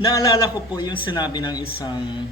Naalala ko po yung sinabi ng isang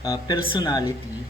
uh, personality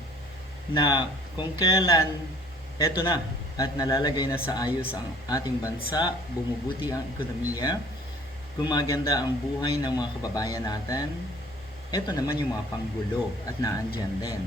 na kung kailan eto na at nalalagay na sa ayos ang ating bansa, bumubuti ang ekonomiya, gumaganda ang buhay ng mga kababayan natin, eto naman yung mga panggulo at naandyan din.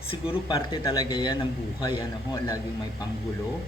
Siguro parte talaga yan ng buhay, ano ho, laging may panggulo,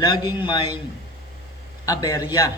laging may aberya.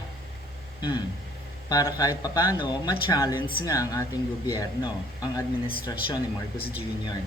Hmm. Para kahit papano, ma-challenge nga ang ating gobyerno, ang administrasyon ni Marcos Jr.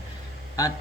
At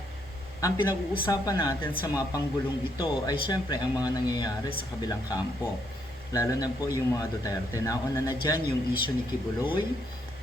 ang pinag-uusapan natin sa mga panggulong ito ay syempre ang mga nangyayari sa kabilang kampo. Lalo na po yung mga Duterte. Nauna na dyan yung issue ni Kibuloy,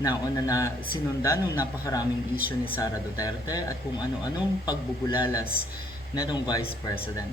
nauna na sinundan ng napakaraming issue ni Sara Duterte at kung ano-anong pagbubulalas netong Vice President.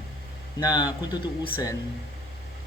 Na kung tutuusin,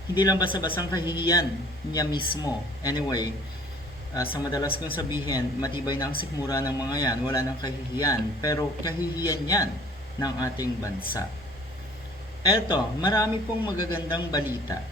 hindi lang basta-bastang kahihiyan niya mismo. Anyway, ah, sa madalas kong sabihin, matibay na ang sikmura ng mga yan, wala nang kahihiyan. Pero kahihiyan yan ng ating bansa. Eto, marami pong magagandang balita.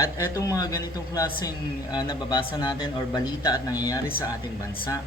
At etong mga ganitong klaseng ah, nababasa natin or balita at nangyayari sa ating bansa,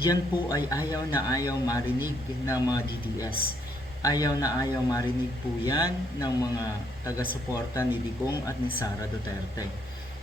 yan po ay ayaw na ayaw marinig ng mga DDS. Ayaw na ayaw marinig po yan ng mga taga-suporta ni Digong at ni Sara Duterte.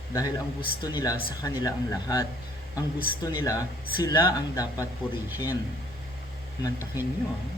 Dahil ang gusto nila sa kanila ang lahat. Ang gusto nila, sila ang dapat purihin. Mantakin nyo. ah.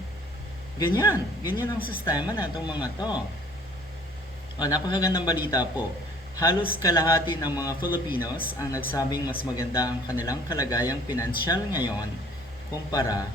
Ganyan. Ganyan ang sistema na itong mga to. O, napakagandang balita po. Halos kalahati ng mga Filipinos ang nagsabing mas maganda ang kanilang kalagayang pinansyal ngayon kumpara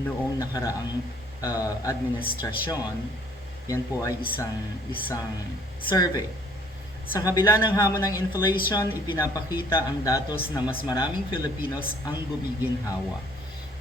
noong nakaraang uh, administrasyon. Yan po ay isang isang survey. Sa kabila ng hamon ng inflation, ipinapakita ang datos na mas maraming Filipinos ang gumiginhawa.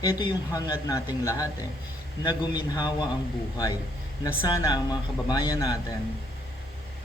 Ito yung hangad nating lahat eh, na guminhawa ang buhay, na sana ang mga kababayan natin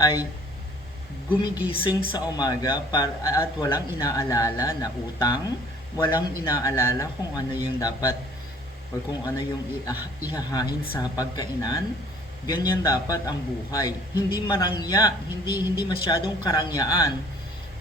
ay gumigising sa umaga para, at walang inaalala na utang, walang inaalala kung ano yung dapat or kung ano yung ihahain sa pagkainan. Ganyan dapat ang buhay. Hindi marangya, hindi hindi masyadong karangyaan.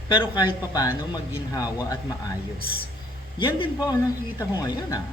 Pero kahit papano maginhawa at maayos. Yan din po ang nakikita ko ngayon ah.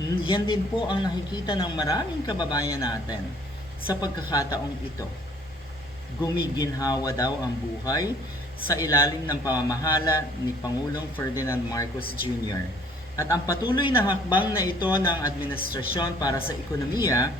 Yan din po ang nakikita ng maraming kababayan natin sa pagkakataong ito gumiginhawa daw ang buhay sa ilalim ng pamamahala ni Pangulong Ferdinand Marcos Jr. At ang patuloy na hakbang na ito ng administrasyon para sa ekonomiya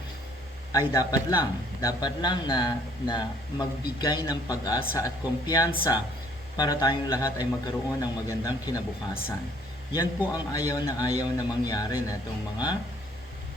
ay dapat lang, dapat lang na, na magbigay ng pag-asa at kumpiyansa para tayong lahat ay magkaroon ng magandang kinabukasan. Yan po ang ayaw na ayaw na mangyari na itong mga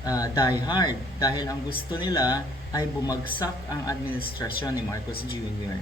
uh, die hard dahil ang gusto nila ay bumagsak ang administrasyon ni Marcos Jr.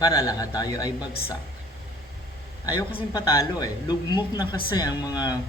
Para lahat tayo ay bagsak. Ayaw kasing patalo eh. Lugmok na kasi ang mga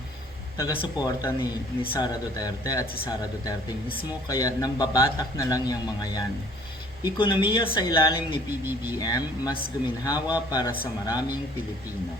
taga-suporta ni, ni Sara Duterte at si Sara Duterte mismo kaya nambabatak na lang yung mga yan. Ekonomiya sa ilalim ni PBBM mas guminhawa para sa maraming Pilipino.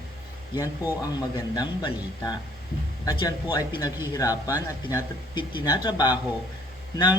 Yan po ang magandang balita. At yan po ay pinaghihirapan at pinat- tinatrabaho ng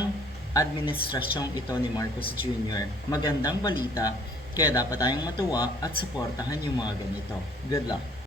administrasyong ito ni Marcos Jr. Magandang balita, kaya dapat tayong matuwa at suportahan yung mga ganito. Good luck!